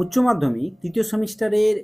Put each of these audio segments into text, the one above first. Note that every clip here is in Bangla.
উচ্চ মাধ্যমিক তৃতীয় সেমিস্টারের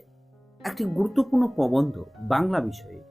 একটি গুরুত্বপূর্ণ প্রবন্ধ বাংলা বিষয়ে।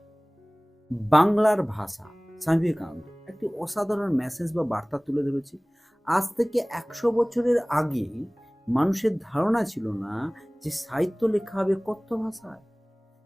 বাংলার ভাষা স্বামী বিবেকানন্দ একটি অসাধারণ মেসেজ বা বার্তা তুলে ধরেছে। আজ থেকে একশো বছরের আগে মানুষের ধারণা ছিল না যে সাহিত্য লেখা হবে কথ্য ভাষায়।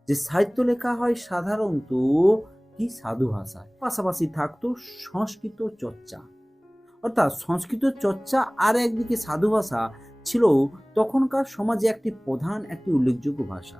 যে সাহিত্য লেখা হয় সাধারণত কি? সাধু ভাষায়। পাশাপাশি থাকতো সংস্কৃত চর্চা। অর্থাৎ সংস্কৃত চর্চা আর একদিকে সাধু ভাষা ছিল তখনকার সমাজে একটি প্রধান, একটি উল্লেখযোগ্য ভাষা।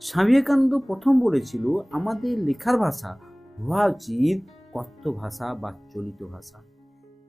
স্বামী বিবেকানন্দ প্রথম বলেছিল, আমাদের লেখার ভাষা হওয়া উচিত কথ্য ভাষা বা চলিত ভাষা।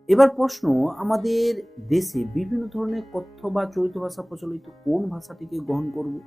এবার প্রশ্ন, আমাদের দেশে বিভিন্ন ধরনের কথ্য বা চলিত ভাষা প্রচলিত, কোন ভাষাটিকে গ্রহণ করব?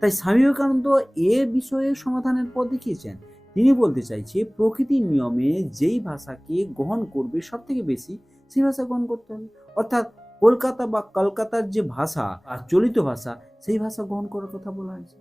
তাই স্বামী বিবেকানন্দ এ বিষয়ে সমাধানের পথ দেখিয়েছেন। তিনি বলতে চাইছে, প্রকৃতির নিয়মে যেই ভাষাকে গ্রহণ করবে সব থেকে বেশি, সেই ভাষা গ্রহণ করতে হবে। অর্থাৎ কলকাতা বা কলকাতার যে ভাষা আর চলিত ভাষা, সেই ভাষা গ্রহণ করার কথা বলা হয়েছে।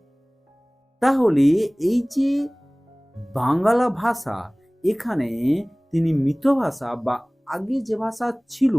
তাহলে এই যে বাংলা ভাষা, এখানে তিনি মৃত ভাষা বা আগে যে ভাষা ছিল,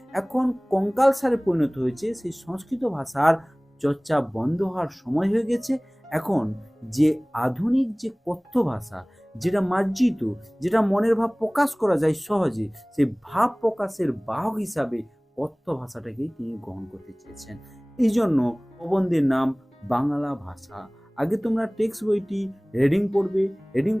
এখন কঙ্কাল সারে পরিণত হয়েছে, সেই সংস্কৃত ভাষার চর্চা বন্ধ হওয়ার সময় হয়ে গেছে। এখন যে আধুনিক যে কথ্য ভাষা, যেটা মার্জিত, যেটা মনের ভাব প্রকাশ করা যায় সহজে, সেই ভাব প্রকাশের বাহক হিসাবে কথ্য ভাষাটাকেই তিনি গ্রহণ করতে চেয়েছেন। এই জন্য প্রবন্ধের নাম বাংলা ভাষা। আগে তোমরা টেক্সট বইটি রেডিং পড়বে। রেডিং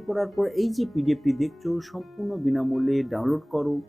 পড়ার পর এই যে পিডিএফটি দেখছ, সম্পূর্ণ বিনামূল্যে ডাউনলোড করো।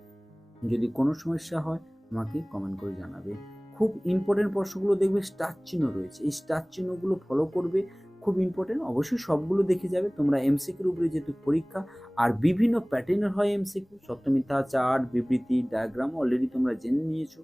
যদি কোনো সমস্যা হয়, আমাকে কমেন্ট করে জানাবে। খুব ইম্পর্টেন্ট প্রশ্নগুলো দেখবে, স্টার চিহ্ন রয়েছে। এই স্টার চিহ্নগুলো ফলো করবে। খুব ইম্পর্টেন্ট অবশ্যই সবগুলো দেখে যাবে। তোমরা এমসিকিউর উপরে যেহেতু পরীক্ষা, আর বিভিন্ন প্যাটার্নের হয় এমসিকিউ সপ্তমিতা চার্ট বিবৃতি ডায়াগ্রাম অলরেডি তোমরা জেনে নিয়েছো।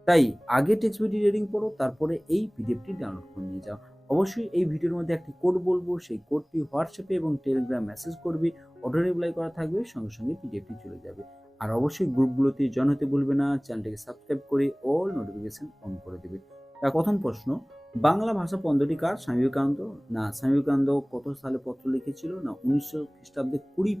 তাই আগে টেক্সট বইটি রিডিং পড়ো, তারপরে এই পিডিএফটি ডাউনলোড করে নিয়ে যাও। অবশ্যই এই ভিডিওর মধ্যে একটি কোড বলব, সেই কোডটি হোয়াটসঅ্যাপে এবং টেলিগ্রাম মেসেজ করবে। অটো রিপ্লাই করা থাকবে, সঙ্গে সঙ্গে পিডিএফটি চলে যাবে। আর অবশ্যই গ্রুপগুলোতে জয়েন হতে ভুলবে না চ্যানেলটিকে সাবস্ক্রাইব করে অল নোটিফিকেশন অন করে দেবে। তার প্রথম প্রশ্ন, বাংলা ভাষা পন্দটি কার? স্বামী বিবেকানন্দ? না, স্বামী বিবেকানন্দ কত সালে পত্র লিখেছিল? না, উনিশশো খ্রিস্টাব্দে কুড়ি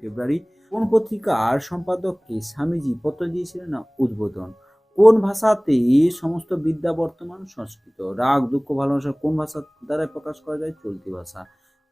ফেব্রুয়ারি। কোন পত্রিকার সম্পাদককে স্বামীজি পত্র দিয়েছিলেন? না, উদ্বোধন। কোন ভাষাতে সমস্ত বিদ্যা বর্তমান সংস্কৃত? রাগ, দুঃখ, ভালোবাসা কোন ভাষা দ্বারা প্রকাশ করা যায়? চলতি ভাষা।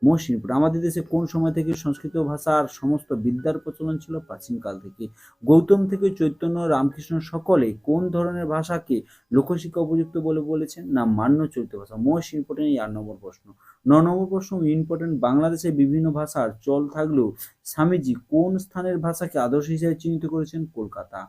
ইম্পর্টেন্ট আমাদের দেশে কোন সময় থেকে সংস্কৃত ভাষার সমস্ত বিদ্যার প্রচলন ছিল? প্রাচীনকাল থেকে। গৌতম থেকে চৈতন্য, রামকৃষ্ণ সকলে কোন ধরনের ভাষাকে লোকশিক্ষা উপযুক্ত বলে বলেছেন? না, মান্য চলিত ভাষা। মোস্ট ইম্পর্টেন্ট এই আট নম্বর প্রশ্ন। ন নম্বর প্রশ্ন, ইম্পর্টেন্ট বাংলাদেশে বিভিন্ন ভাষার চল থাকলেও স্বামীজি কোন স্থানের ভাষাকে আদর্শ হিসেবে চিহ্নিত করেছেন? কলকাতা।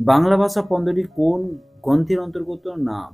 বাংলা ভাষা পদ্ধতি কোন গ্রন্থের অন্তর্গত? না,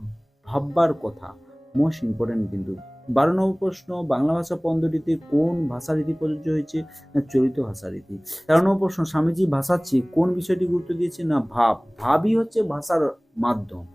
ভাববার কথা। মোস্ট ইম্পর্টেন্ট কিন্তু। বারো নম্বর প্রশ্ন, বাংলা ভাষা পদ্ধতিতে কোন ভাষা রীতি প্রযোজ্য হয়েছে? না, চলিত ভাষা রীতি তেরো নম্বর প্রশ্ন, স্বামীজি ভাষার চেয়ে কোন বিষয়টি গুরুত্ব দিয়েছে না, ভাব। ভাবই হচ্ছে ভাষার মাধ্যম।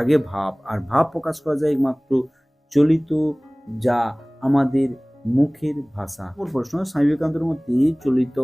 আগে ভাব, আর ভাব প্রকাশ করা যায় একমাত্র চলিত যা আমাদের মুখের ভাষা। প্রশ্ন, স্বামী বিবেকানন্দের মধ্যে চলিত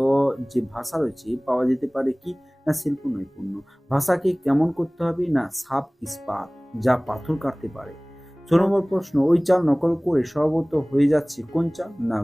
যে ভাষা রয়েছে, পাওয়া যেতে পারে কি? না শিল্প নৈপুণ্য ভাষাকে কেমন করতে হবে? না সাপ ইস্পাত যা পাথর কাটতে পারে। ছ নম্বর প্রশ্ন, ওই চাল নকল করে সর্বত হয়ে যাচ্ছে কোন চাল? না,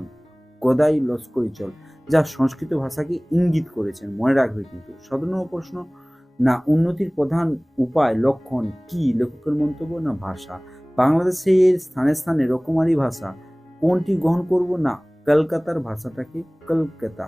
গদাই লস্করি চল, যা সংস্কৃত ভাষাকে ইঙ্গিত করেছেন। মনে রাখবে কিন্তু সতেরো নম্বর প্রশ্ন, না, উন্নতির প্রধান উপায়, লক্ষণ কি? লেখকের মন্তব্য, না, ভাষা। বাংলাদেশের স্থানে স্থানে রকমারি ভাষা, কোনটি গ্রহণ করব? না, কলকাতার ভাষাটাকে কলকাতা।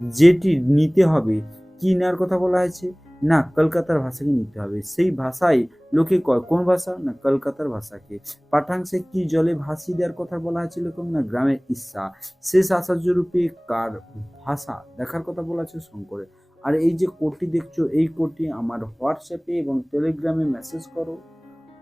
যেটি নিতে হবে, কি নেওয়ার কথা বলা হয়েছে? না, কলকাতার ভাষাকে নিতে হবে। সেই ভাষায় লোকে কয়, কোন ভাষা? না, কলকাতার ভাষাকে। পাঠাংশে কি জলে ভাসি দেওয়ার কথা বলা হয়েছিল কোন না গ্রামের ইচ্ছা শেষ আচার্য রূপে কার ভাষা? দেখার কথা বলা আছে শঙ্করের। আর এই যে কোডটি দেখছ, এই কোডটি আমার হোয়াটসঅ্যাপে এবং টেলিগ্রামে মেসেজ করো।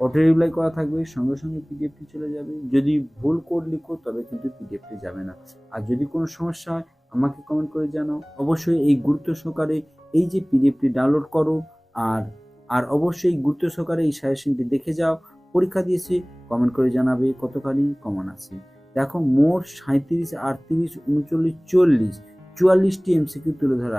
অটো রিপ্লাই করা থাকবে, সঙ্গে সঙ্গে পিডিএফটি চলে যাবে। যদি ভুল কোড লিখো, তবে কিন্তু পিডিএফটি যাবে না। আর যদি কোনো সমস্যা হয় আমাকে কমেন্ট করে জানাও। অবশ্যই এই গুরুত্ব সহকারে এই যে পিডিএফটি ডাউনলোড করো আর আর অবশ্যই গুরুত্ব সহকারে এই সাজেশনটি দেখে যাও। পরীক্ষা দিয়েছি কমেন্ট করে জানাবে কতখানি কমন আছে। দেখো, মোট সাঁত্রিশ আটত্রিশ, উনচল্লিশ চল্লিশ চুয়াল্লিশটি এমসিকিউ তুলে ধরা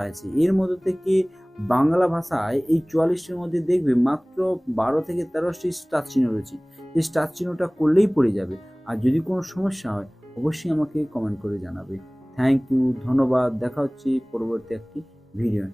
আছে এর মধ্যে থেকে বাংলা ভাষায় এই চুয়াল্লিশটির মধ্যে দেখবে মাত্র বারো থেকে তেরোটি স্টার চিহ্ন রয়েছে। এই স্টার চিহ্নটা করলেই পড়ে যাবে। আর যদি কোনো সমস্যা হয়, অবশ্যই আমাকে কমেন্ট করে জানাবে। থ্যাংক ইউ ধন্যবাদ দেখা হচ্ছে পরবর্তী একটি ভিডিও